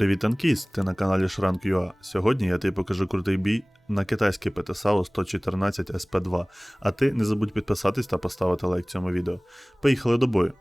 Привіт, танкіст! Ти на каналі Shrank.ua. Сьогодні я тобі покажу крутий бій на китайський ПТСАУ 114 SP2. А ти не забудь підписатись та поставити лайк цьому відео. Поїхали до бою.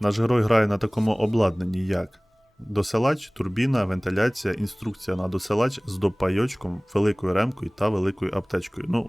Наш герой грає на такому обладнанні, як досилач, турбіна, вентиляція, інструкція на досилач з допайочком, великою ремкою та великою аптечкою. Ну,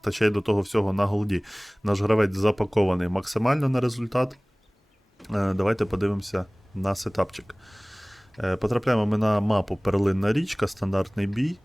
та ще й до того всього на голді. Наш гравець запакований максимально на результат. Е, Давайте подивимося на сетапчик. Е, Потрапляємо ми на мапу Перлинна річка, стандартний бій.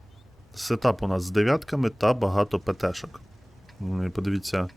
Сетап у нас з дев'ятками та багато ПТшок. І Подивіться,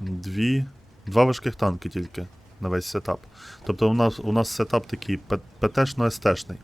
дві, два важких танки тільки на весь сетап. Тобто у нас, у нас сетап такий ПТшно-СТшний.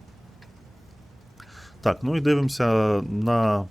Так, ну і дивимося на,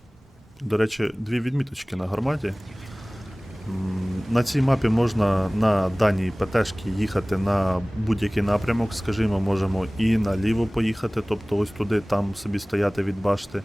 до речі, дві відміточки на гарматі. На цій мапі можна на даній ПТшки їхати на будь-який напрямок, скажімо, можемо і наліво поїхати, тобто ось туди, там собі стояти від башти.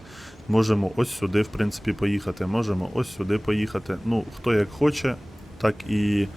Можемо ось сюди, в принципі, поїхати, можемо ось сюди поїхати. Ну, хто як хоче, так і,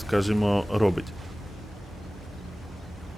скажімо, робить.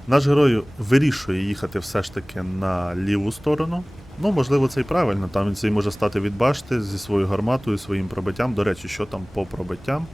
Наш герой вирішує їхати все ж таки на ліву сторону. Ну, можливо, це і правильно. Там він цей може стати від башти зі своєю гарматою, своїм пробиттям. До речі, що там по пробиттям?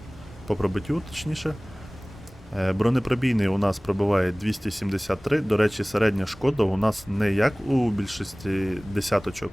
По пробиттю, точніше. Е, Бронепробійний у нас пробиває 273. До речі, середня шкода у нас не як у більшості десяточок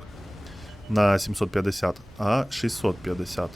на 750, а 650.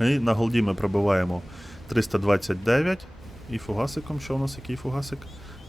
І на голді ми пробиваємо 329. І фугасиком, що у нас який фугасик?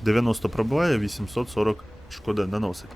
90 пробиває, 840 шкоди наносить.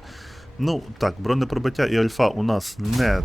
Ну, так, бронепробиття і альфа у нас не,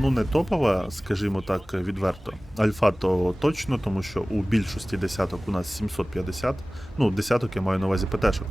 ну, не топова, скажімо так, відверто. Альфа то точно, тому що у більшості десяток у нас 750. Ну, десяток я маю на увазі ПТшок.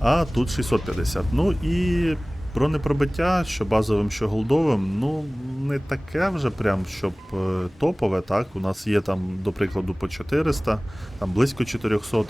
А тут 650. Ну і бронепробиття, що базовим, що голдовим, ну, не таке вже прям, щоб е, топове, так. У нас є там, до прикладу, по 400, там близько 400,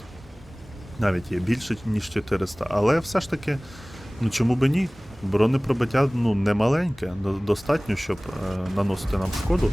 навіть є більше, ніж 400, але все ж таки. Ну чому би ні? Бронепробиття ну, не маленьке, достатньо, щоб е, наносити нам шкоду.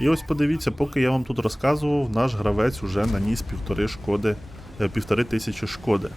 І ось подивіться, поки я вам тут розказував, наш гравець уже наніс півтори шкоди, е, півтори тисячі шкоди.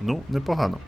Ну, непогано.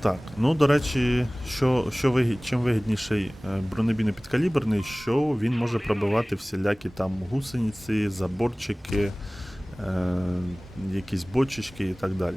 Так, ну до речі, що, що вигід, чим вигідніший е, бронебійно підкаліберний, що він може пробивати всілякі там гусениці, заборчики, е, якісь бочечки і так далі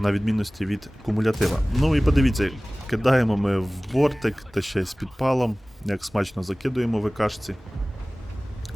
на відмінності від кумулятива. Ну і подивіться, кидаємо ми в бортик та ще з підпалом, як смачно закидуємо в кашці.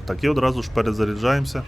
Так, і одразу ж перезаряджаємося.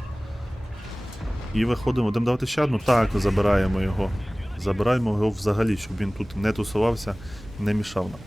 І виходимо. Будемо давати ще одну. Так, забираємо його. Забираємо його взагалі, щоб він тут не тусувався, не мішав нам.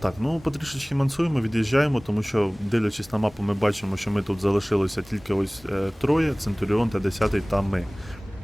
Так, ну потрішечки мансуємо, від'їжджаємо, тому що, дивлячись на мапу, ми бачимо, що ми тут залишилося тільки ось е, троє, Центуріон та 10 та ми.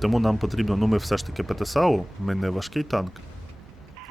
Тому нам потрібно, ну ми все ж таки ПТСАУ, ми не важкий танк.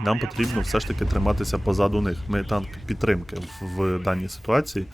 Нам потрібно все ж таки триматися позаду них. Ми танк підтримки в, в даній ситуації.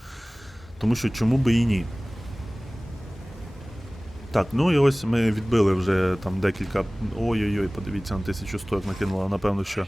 Тому що чому би і ні. Так, ну і ось ми відбили вже там декілька. Ой-ой-ой, подивіться, на 1100 як накинула, напевно, що.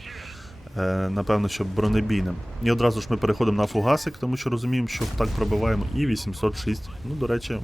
Е, напевно, що бронебійним. І одразу ж ми переходимо на фугасик, тому що розуміємо, що так пробиваємо і 806. Ну, до речі,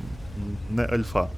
не альфа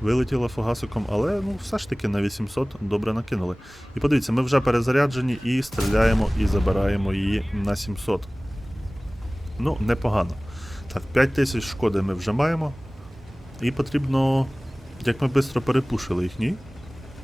вилетіла фугасиком, але ну все ж таки на 800 добре накинули. І подивіться, ми вже перезаряджені і стріляємо і забираємо її на 700. Ну, непогано. Так, 5000 шкоди ми вже маємо. І потрібно. Як ми швидко перепушили їх, ні?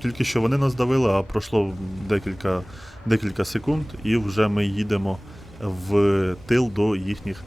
Тільки що вони нас давили, а пройшло декілька, декілька секунд, і вже ми їдемо в тил до їхніх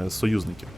е, союзників.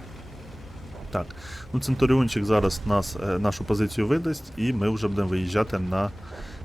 Так, ну Центуріончик зараз нас, е, нашу позицію видасть, і ми вже будемо виїжджати на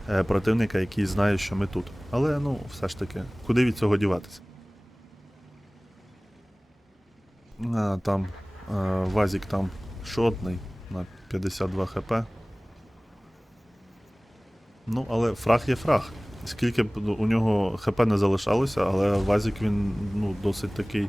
е, противника, який знає, що ми тут. Але ну, все ж таки, куди від цього діватися? А, там е, Вазік там шотний на 52 хп. Ну, але фраг є фраг. Скільки б у нього ХП не залишалося, але Вазік він ну, досить такий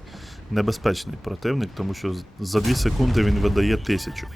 небезпечний противник, тому що за 2 секунди він видає тисячу.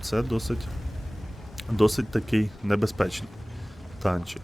Це досить досить такий небезпечний танчик.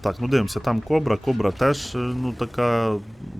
Так, ну дивимося, там кобра. Кобра теж е, ну, така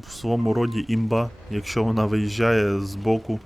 в своєму роді імба. Якщо вона виїжджає з боку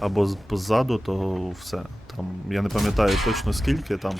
або з- позаду, то все. Там, я не пам'ятаю точно скільки, там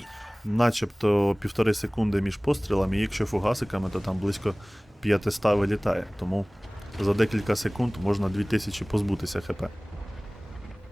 начебто півтори секунди між пострілами, якщо фугасиками, то там близько 500 вилітає. Тому за декілька секунд можна 2000 позбутися ХП.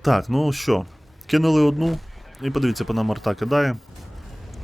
Так, ну що, кинули одну, і подивіться, по нам арта кидає.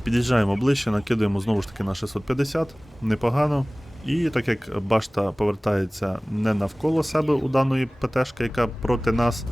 Під'їжджаємо ближче, накидуємо знову ж таки на 650, непогано. І так як башта повертається не навколо себе у даної ПТшки, яка проти нас,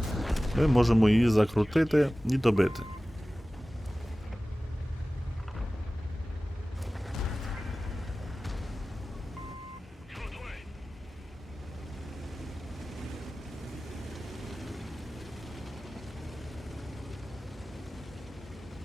ми можемо її закрутити і добити.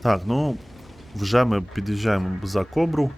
Так, ну вже ми під'їжджаємо за кобру.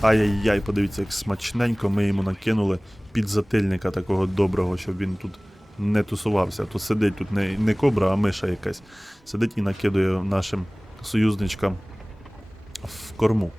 Ай-яй-яй, подивіться, як смачненько ми йому накинули підзатильника такого доброго, щоб він тут не тусувався. То сидить тут не, не кобра, а миша якась. Сидить і накидує нашим союзничкам в корму.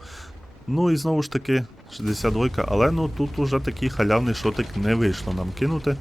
Ну і знову ж таки, 62, але ну тут уже такий халявний шотик не вийшло нам кинути.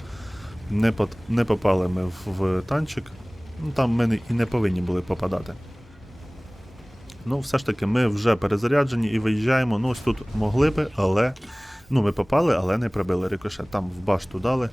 Не, не попали ми в, в танчик. Ну там ми і не повинні були попадати. Ну, все ж таки, ми вже перезаряджені і виїжджаємо. Ну, ось тут могли би, але. Ну, ми попали, але не прибили рикошет. Там в башту дали.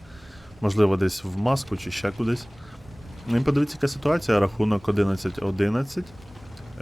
Можливо, десь в маску чи ще кудись. Ну і подивіться, яка ситуація. Рахунок 11-11.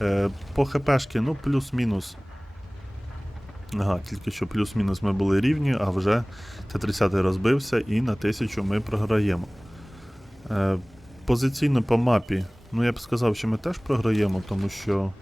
Е, по ХПшки, ну, плюс-мінус. Ага, тільки що плюс-мінус ми були рівні, а вже Т-30 розбився і на 1000 ми програємо. Е, позиційно по мапі, ну я б сказав, що ми теж програємо, тому що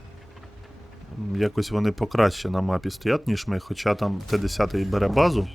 якось вони покраще на мапі стоять, ніж ми, хоча там Т-10 і бере базу,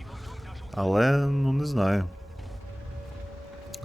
але ну не знаю.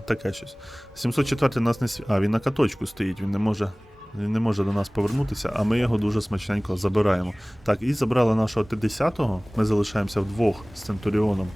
Таке щось. 704 нас не. А, він на каточку стоїть, він не може. Він не може до нас повернутися, а ми його дуже смачненько забираємо. Так, і забрали нашого Т-10. Ми залишаємося вдвох з Центуріоном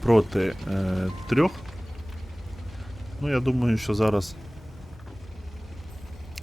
проти е, трьох. Ну, я думаю, що зараз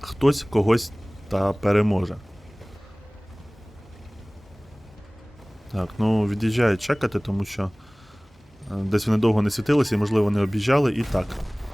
хтось когось та переможе. Так, ну від'їжджає чекати, тому що е, десь вони довго не світилися і, можливо, вони об'їжджали. І так,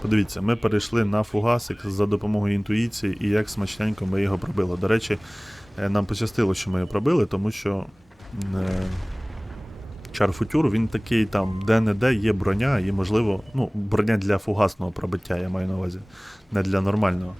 подивіться, ми перейшли на фугасик за допомогою інтуїції, і як смачненько ми його пробили. До речі, е, нам пощастило, що ми його пробили, тому що е, Чарфутюр, він такий там, де-не-де є броня, і, можливо, ну, броня для фугасного пробиття, я маю на увазі, не для нормального.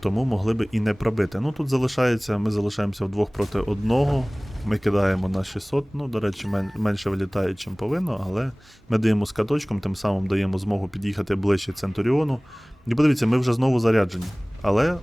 Тому могли би і не пробити. Ну тут залишається, ми залишаємося вдвох проти одного. Ми кидаємо на 600. Ну, до речі, менше вилітає, чим повинно, але ми даємо з каточком, тим самим даємо змогу під'їхати ближче Центуріону. І подивіться, ми вже знову заряджені. Але,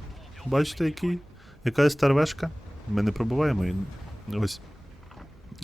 бачите, який, яка СТРВшка? Ми не пробуваємо її. Ось.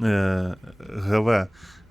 Е, ГВ,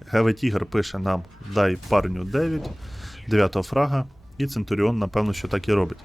ГВ Тігр пише нам: дай парню 9, 9 фрага, і Центуріон, напевно, що так і робить.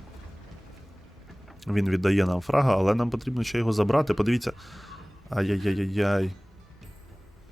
Він віддає нам фрага, але нам потрібно ще його забрати. Подивіться. Ай-яй-яй-яй.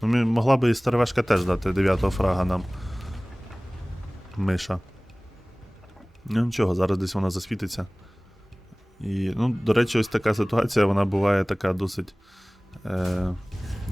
Ну, могла би і старовешка теж дати 9 фрага нам. Миша. Ну нічого, зараз десь вона засвітиться. І, ну, до речі, ось така ситуація, вона буває така досить. Е,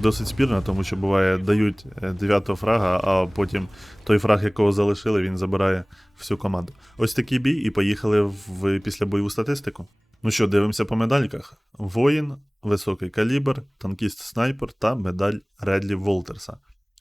досить спірна, тому що буває, дають 9 фрага, а потім той фраг, якого залишили, він забирає всю команду. Ось такий бій, і поїхали в післябойову статистику. Ну що, дивимося по медальках: воїн, високий калібр, танкіст снайпер та медаль Редлі Волтерса.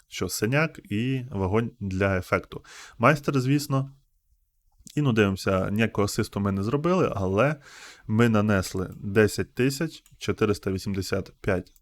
Що синяк і вогонь для ефекту. Майстер, звісно. І ну дивимося, ніякого асисту ми не зробили, але ми нанесли 10 485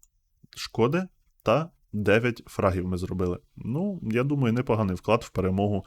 шкоди та 9 фрагів ми зробили. Ну, я думаю, непоганий вклад в перемогу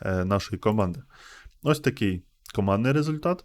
е, нашої команди. Ось такий командний результат.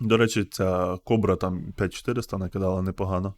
До речі, ця кобра там 5400 накидала непогано.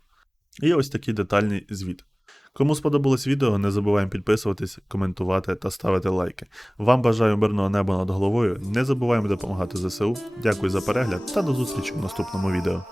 І ось такий детальний звіт. Кому сподобалось відео, не забуваємо підписуватись, коментувати та ставити лайки. Вам бажаю мирного неба над головою. Не забуваємо допомагати ЗСУ. Дякую за перегляд та до зустрічі в наступному відео.